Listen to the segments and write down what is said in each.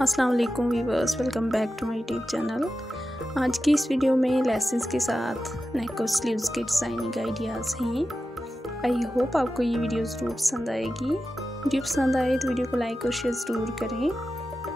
अस्सलाम वालेकुम viewers welcome back to my YouTube channel. आज की इस वीडियो में लेसेस के साथ नेक और स्लीव्स के डिज़ाइनिंग आइडियाज़ हैं। आई होप आपको ये वीडियो ज़रूर पसंद आएगी। वीडियो पसंद आए तो वीडियो को लाइक और शेयर ज़रूर करें।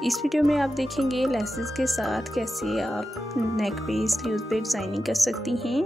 इस वीडियो में आप देखेंगे लेसेस के साथ कैसे आप नेक पे स्लीव पे डिज़ाइनिंग कर सकती हैं।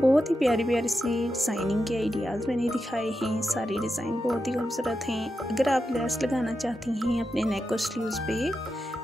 बहुत ही प्यारी प्यारी सी डिज़ाइनिंग के आइडियाज़ मैंने दिखाए हैं। सारे डिज़ाइन बहुत ही खूबसूरत हैं। अगर आप लेस लगाना चाहती हैं अपने नेक और स्लीव्स पे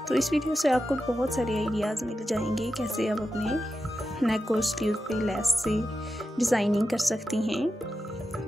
तो इस वीडियो से आपको बहुत सारे आइडियाज़ मिल जाएँगे कैसे आप अपने नेक और स्लीव पे लेस से डिज़ाइनिंग कर सकती हैं।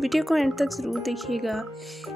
वीडियो को एंड तक ज़रूर देखिएगा।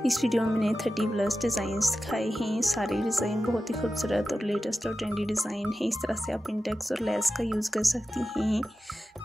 इस वीडियो में मैंने थर्टी प्लस डिज़ाइन दिखाए हैं। सारे डिज़ाइन बहुत ही खूबसूरत और लेटेस्ट और ट्रेंडी डिज़ाइन है। इस तरह से आप इंटेक्स और लेस का यूज़ कर सकती हैं।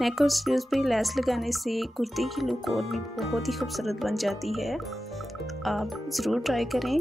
नेक और स्लीव्स पे लेस लगाने से कुर्ती की लुक और भी बहुत ही खूबसूरत बन जाती है। आप ज़रूर ट्राई करें।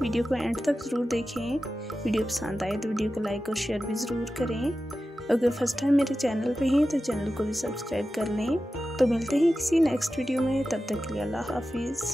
वीडियो को एंड तक ज़रूर देखें। वीडियो पसंद आए तो वीडियो को लाइक और शेयर भी ज़रूर करें। अगर फ़र्स्ट टाइम मेरे चैनल पे हैं तो चैनल को भी सब्सक्राइब कर लें। तो मिलते हैं किसी नेक्स्ट वीडियो में। तब तक के लिए अल्लाह हाफिज़।